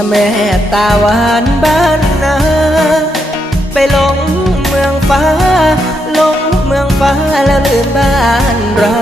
นะแม่ตาหวานบ้านนาไปหลงเมืองฟ้าหลงเมืองฟ้าแล้วลืมบ้านเรา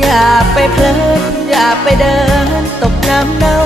อย่าไปเพลินอย่าไปเดินตกน้ำเน่า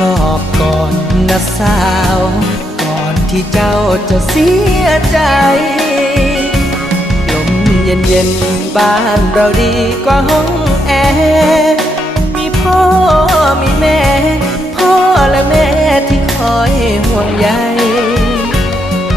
บอกก่อนนะสาว ก่อนที่เจ้าจะเสียใจลมเย็นเย็นๆบ้านเราดีกว่าห้องแอร์ พ่อมีแม่ พ่อและแม่ที่คอยห่วงใย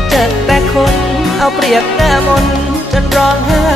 เจอแต่คนเอาเปรียบหน้ามนจนร้องไห้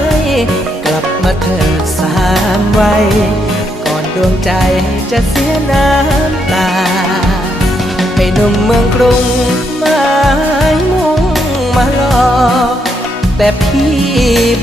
กลับมาเถิดสามวัยก่อนดวงใจจะเสียน้ำตาให้หนุ่มเมืองกรุงไม้มุ่งมาหลอกแต่พี่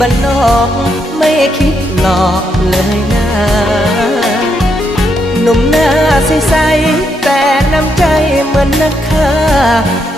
บ้านนอกไม่คิดหลอกเลยนะ หนุ่มหน้าใสๆแต่น้ำใจเหมือนนักฆ่า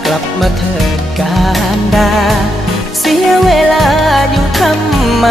กลับมาเถิดการดา เสียเวลาอยู่ทำไม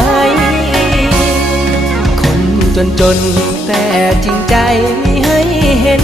คนจนจนๆแต่จริงใจมีให้เห็น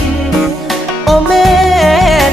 โอ้แม่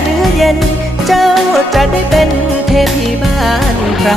เนื้อเย็น เจ้าจะได้เป็นเทพีบ้านใคร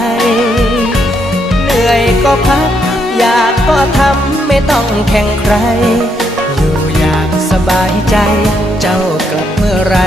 เหนื่อยก็พัก อยากก็ทำไม่ต้องแข่งใคร สบายใจ เจ้ากลับเมื่อไร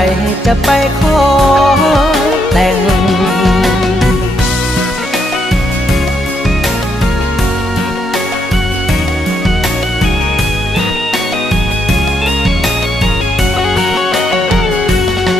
จะไปขอแต่ง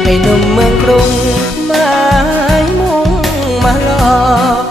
ให้หนุ่มเมืองกรุงไม้มุ่งมาหลอก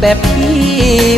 แต่พี่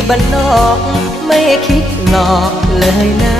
บ้านนอก ไม่คิดหลอกเลยนะ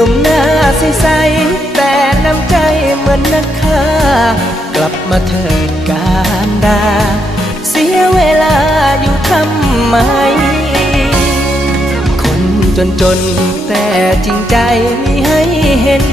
หนุ่มหน้าใสๆแต่น้ำใจเหมือนนักฆ่ากลับมาเถิดการดา เสียเวลาอยู่ทำไม คนจนจนแต่จริงใจมีให้เห็น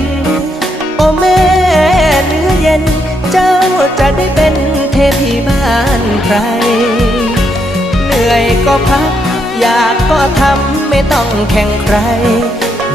โอแม่เนื้อเย็น เจ้าจะได้เป็นเทพีบ้านใคร เหนื่อยก็พัก อยากก็ทำไม่ต้องแข่งใคร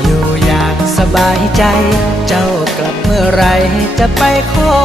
อยู่ สบายใจ เจ้ากลับเมื่อไรจะไปขอ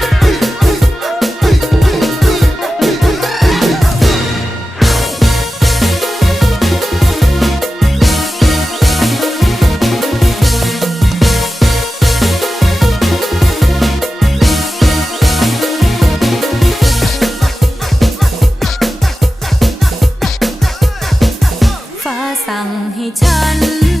one.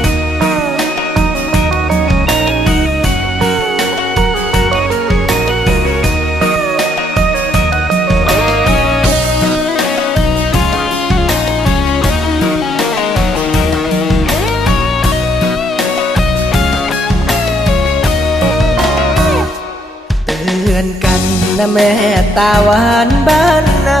นะแม่ตาหวานบ้านนา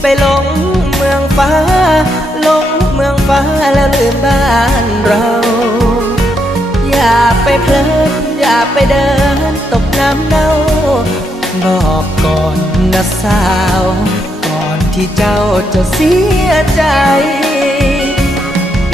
ไปหลงเมืองฟ้าหลงเมืองฟ้าแล้วลืมบ้านเรา อย่าไปเพลินอย่าไปเดินตกน้ำเน่า บอกก่อนนะสาว ก่อนที่เจ้าจะเสียใจ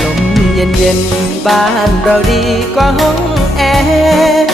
ลมเย็นเย็นบ้านเราดีกว่าห้องแอร์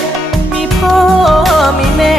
มีพ่อ มีแม่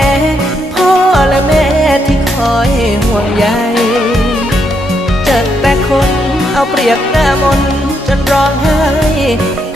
พ่อและแม่ที่คอยห่วงใยเจอแต่คนเอาเปรียบหน้ามนจนร้องไห้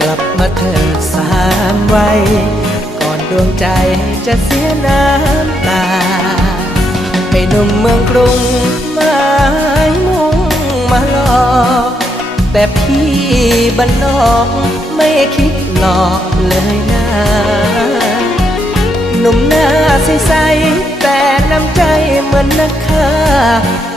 กลับมาเถิดสามวัยก่อนดวงใจจะเสียน้ำตาไอ้หนุ่มเมืองกรุงไม้มุ่งมาหลอกแต่พี่บ้านนอกไม่คิดหลอกเลยนะ ใสแต่น้ำใจเหมือนนักฆ่า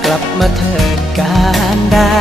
กลับมาเถิดการดา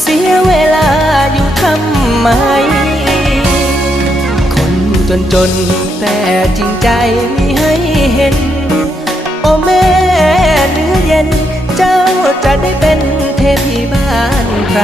เสียเวลาอยู่ทำไม คนจนจนๆแต่จริงใจมีให้เห็น โอแม่เนื้อเย็น เจ้าจะได้เป็นเทพีบ้านใคร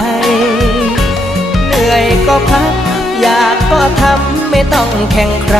เหนื่อยก็พัก อยากก็ทำไม่ต้องแข่งใคร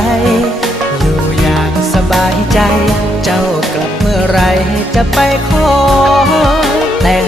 อยู่อย่างสบายใจ เจ้ากลับเมื่อไรจะไปขอแต่ง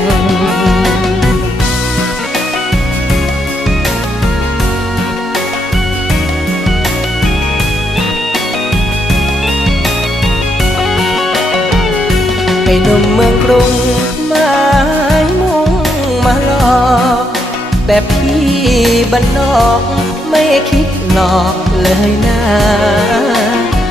ให้หนุ่มเมืองกรุงไม้มุ่งมาหลอกแต่พี่บ้านนอกไม่คิดหลอกเลยนะ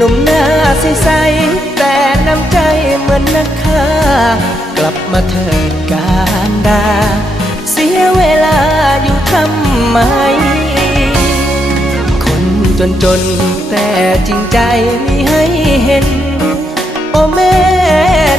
หนุ่มหน้าใสๆแต่น้ำใจเหมือนนักฆ่ากลับมาเถิดการดา เสียเวลาอยู่ทำไม คนจนจนแต่จริงใจมีให้เห็น โอ้แม่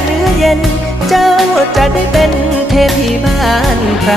เนื้อเย็น เจ้าจะได้เป็นเทพีบ้านใคร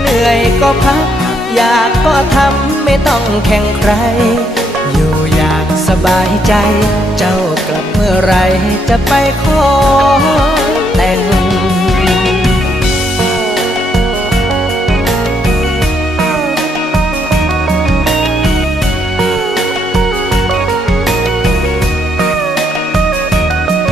เหนื่อยก็พัก อยากก็ทำไม่ต้องแข่งใคร สบายใจ เจ้ากลับเมื่อไรจะไปขอ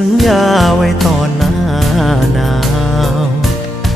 สัญญาไว้ตอนหน้าหนาว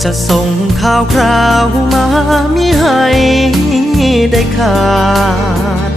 จะส่งข่าวคราวมามิให้ได้ขาด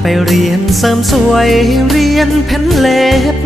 ไปเรียนเสริมสวยเรียนเพ้นเล็บ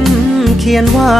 เขียนว่า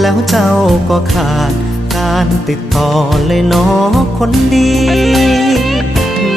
แล้วเจ้าก็ขาดการติดต่อเลยน้องคนดี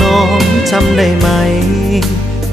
น้องจำได้ไหม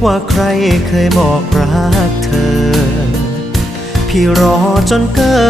ว่าใครเคยบอกรักเธอ พี่รอจนเกิ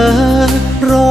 ดรอ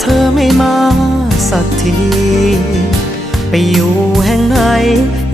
เธอไม่มาสักที ไปอยู่แห่งไหน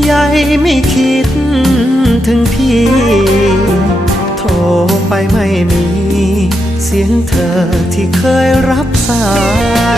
ยายไม่คิดถึงพี่ โทรไปไม่มี เสียงเธอที่เคยรับสา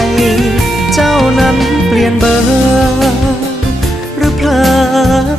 ย เจ้านั้นเปลี่ยนเบอร์หรือเพลอ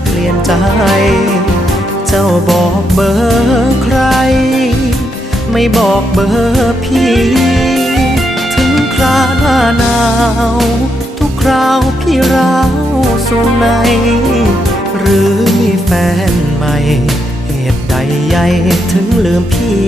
เปลี่ยนใจ เจ้าบอกเบอร์ใคร ไม่บอกเบอร์พี่ ถึงคราหน้าหนาว ทุกคราวพี่ร้าวส่วนใน หรือมีแฟนใหม่ เหตุใดใหญ่ถึงลืมพี่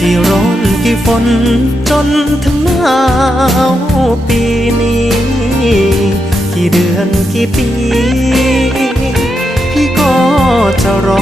กี่ร้อนกี่ฝนจนถึงหนาวปีนี้ กี่เดือนกี่ปี พี่ก็จะรอ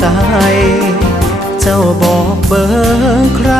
ใจ เจ้าบอกเบอร์ใคร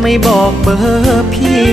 ไม่บอกเบอร์พี่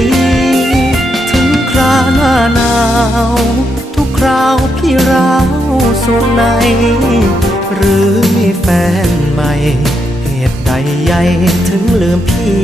ถึงคราหน้าหนาว ทุกคราวพี่ร้าวส่วนในหรือมีแฟนใหม่ เหตุใดใหญ่ถึงลืมพี่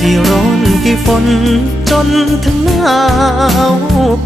กี่ร้อนกี่ฝนจนถึงหนาว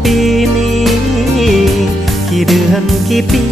ปีนี้ กี่เดือนกี่ปี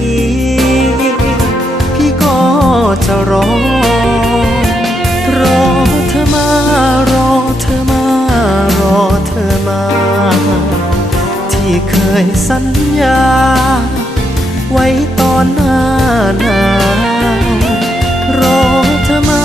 พี่ก็จะรอ รอเธอมารอเธอมารอเธอมา ที่เคยสัญญา ไว้ตอนหน้าหนาวรอเธอมา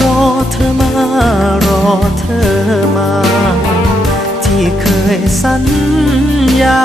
รอเธอมารอเธอมา ที่เคยสัญญา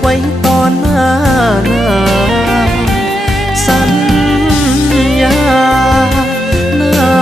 ไว้ตอนหน้าหนาวสัญญาหน้า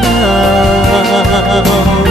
หนาว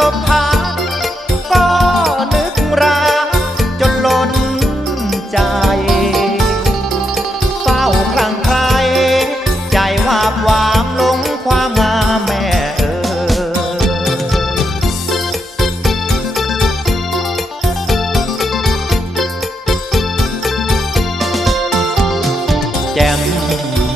ประสบพบ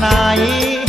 ไหน